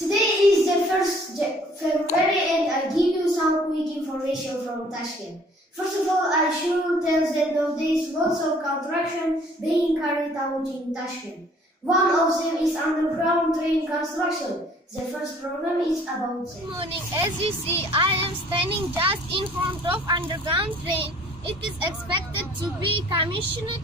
21st Ja- February and I give you some quick information from Tashkent. First of all, I should tell that nowadays lots of construction being carried out in Tashkent. One of them is underground train construction. The first problem is about Good them. morning. As you see, I am standing just in front of underground train. It is expected to be commissioned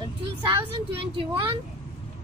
in 2021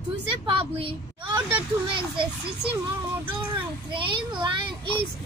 to the public. In order to make the city more modern, train line is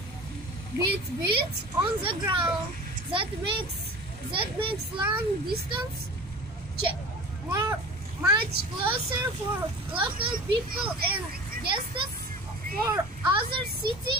built built on the ground. That makes that makes long distance more much closer for local people and guests. For other city,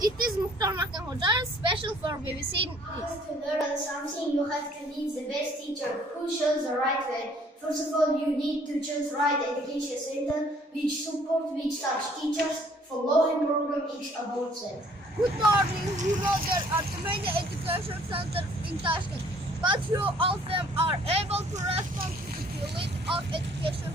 it is Mukhtar Hojar, special for BBC News. To learn something, you have to need the best teacher who shows the right way. First of all, you need to choose right education center which support which such teachers. for Following program is about them. Good morning. You know there are too many education centers in Tashkent, but few of them are able to respond to the list of education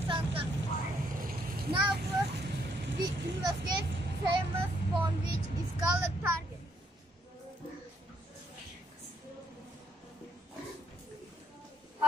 centers. Now we investigate famous one which is called Target.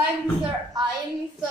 I'm. I am Mr.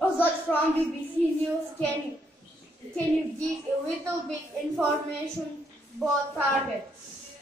Ozat from BBC News. Can you can you give a little bit information about Target?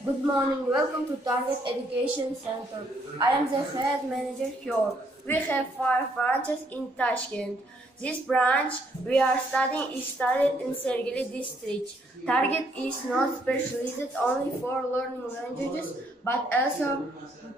Good morning, welcome to Target Education Center. I am the head manager here. We have five branches in Tashkent. This branch we are studying is studied in Sergeli district. Target is not specialized only for learning languages, but also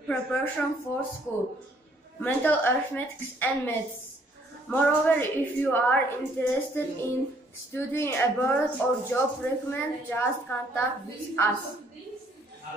preparation for school, mental arithmetic and maths. Moreover, if you are interested in studying abroad or job recommend, just contact with us.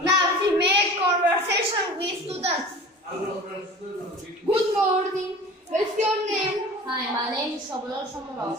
Now we make conversation with students. Good morning. What's your name? Hi, my name is Shabalal Shamalov.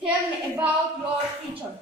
Tell me about your teacher.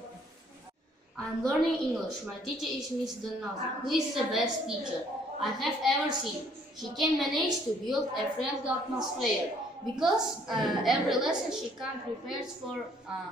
I'm learning English. My teacher is Miss Donald, who is the best teacher I have ever seen. She can manage to build a friendly atmosphere because uh, every lesson she can prepare for uh,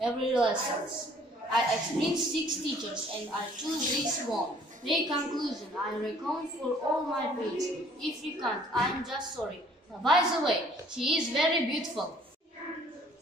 every lessons. I experienced six teachers and I choose this one. Make conclusion. I recount for all my praise. If you can't, I am just sorry. By the way, she is very beautiful.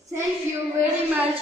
Thank you very much.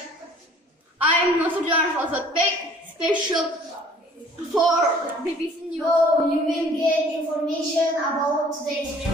I am Nasrujan Hazatbek, special for BBC News. So you will get information about today's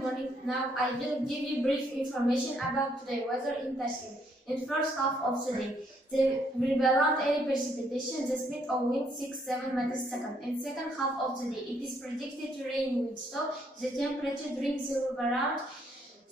morning. Now I will give you brief information about today weather in Tashkent. In first half of the day, there will be around any precipitation, the speed of wind 6-7 meters second. In second half of the day, it is predicted to rain with snow. The temperature during the will be around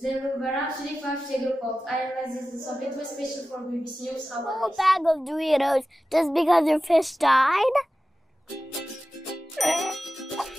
the will be around 35 degree cold. I realize this is a bit more special for BBC News. How about oh, a bag of Doritos just because your fish died?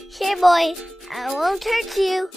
Here, boy, I won't hurt you.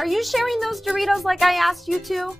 Are you sharing those Doritos like I asked you to?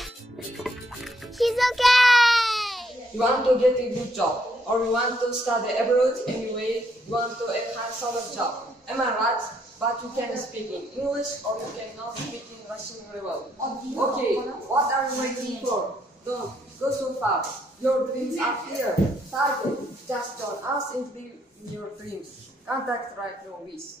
He's okay. You want to get a good job, or you want to study abroad anyway, you want to enhance our job. Am I right? But you can speak in English or you cannot speak in Russian very well. Okay, what are you waiting for? Don't go so far. Your dreams are here. Target, just join us in, the, in your dreams. Contact right now with.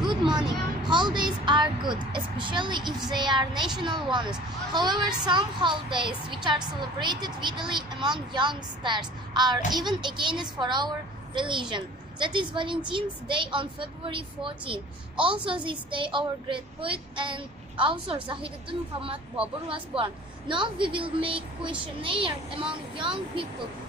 Good morning. Holidays are good, especially if they are national ones. However, some holidays which are celebrated widely among youngsters are even against for our religion. That is Valentine's Day on February 14. Also this day our great poet and author Zahiruddin Muhammad Babur was born. Now we will make questionnaire among young people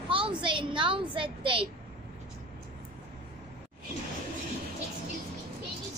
how they know that day. Excuse me, can you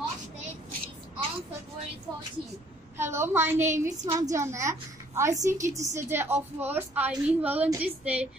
what date is on February 14? Hello, my name is Manjana. I think it is the day of yours. I mean Valentine's Day.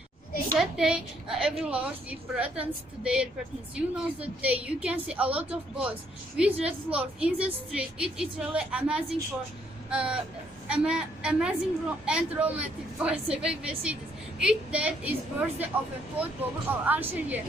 That day, uh, every lover give presents to their partners. You know that day you can see a lot of boys with red clothes in the street. It is really amazing for uh, ama amazing ro and romantic for seven cities. It that is birthday of a Bobur or Algeria.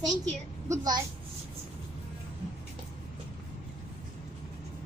Thank you. Goodbye.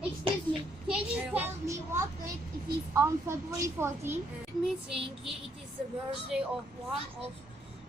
Excuse me, can you tell me what date it is on February 14th? Let me think. It is the birthday of one of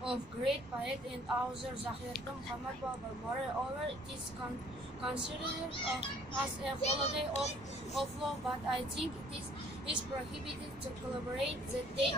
of great poet and author Zahiriddin Muhammad Babur. Moreover, it is con considered uh, as a holiday of, of law, but I think it is, is prohibited to celebrate the day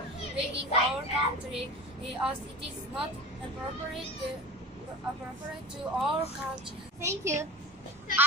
in our country uh, as it is not appropriate, uh, appropriate to our culture. Thank you.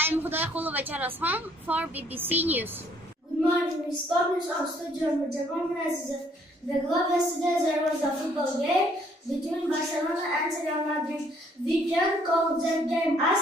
I'm Hudaykulova Charashan for BBC News. Good morning, respondents of Studio. The globe yesterday there was a football game between Barcelona and Real Madrid. We can call that game as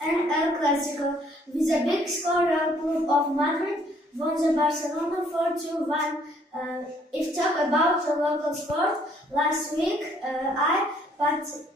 an El Clasico. With a big score, Real Club of Madrid won the Barcelona 4-2-1. Uh, if talk about the local sport, last week uh, I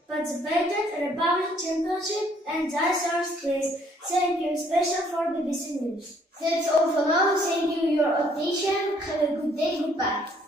participated in Republic Championship and saw quiz. Thank you, special for BBC News. That's all for now. Thank you your attention. Have a good day. Goodbye.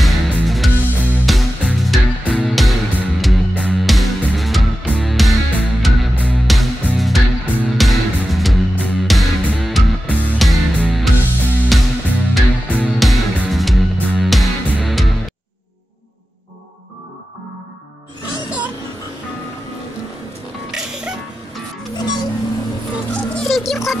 Together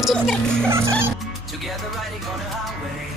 riding on a highway,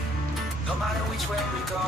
no matter which way we go.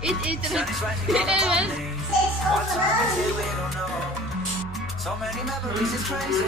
It is Sun is rising on the morning. What time? We don't know. So many memories, it's crazy.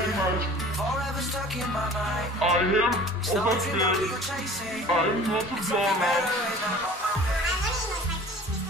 Forever stuck in my mind. I am It's not a dream that we are chasing. I am not a It's something better and I'm on my way.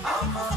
I'm on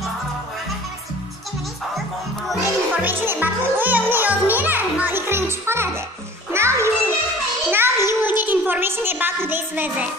get information about today's weather.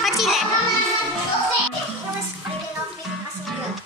Qochinglar.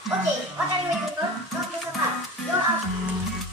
Okay, what are you waiting for? Don't miss a part. Go out.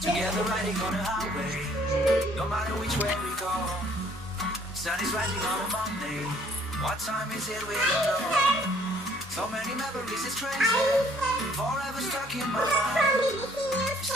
Together riding on a highway, no matter which way we go. Sun is rising on a Monday. What time is it? We don't know. So many memories, it's crazy. Forever stuck in my mind. It's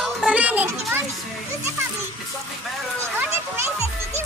not a